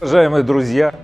Уважаемые друзья,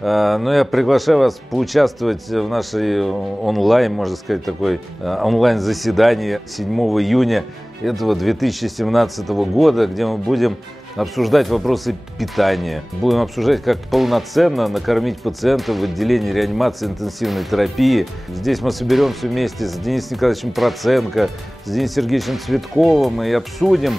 э, ну, я приглашаю вас поучаствовать в нашей онлайн, можно сказать, такой э, онлайн-заседании 7 июня этого 2017 года, где мы будем обсуждать вопросы питания. Будем обсуждать, как полноценно накормить пациентов в отделении реанимации интенсивной терапии. Здесь мы соберемся вместе с Денисом Николаевичем Проценко, с Денисом Сергеевичем Цветковым и обсудим,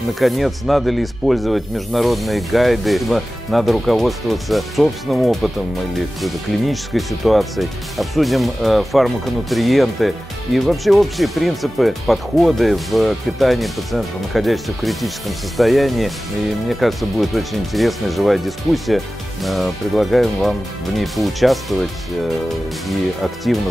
наконец, надо ли использовать международные гайды, либо надо руководствоваться собственным опытом или какой-то клинической ситуацией. Обсудим э, фармаконутриенты и вообще общие принципы, подходы в питании пациентов, находящихся в критическом состоянии. И мне кажется, будет очень интересная живая дискуссия. Э, предлагаем вам в ней поучаствовать э, и активно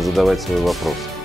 задавать свои вопросы.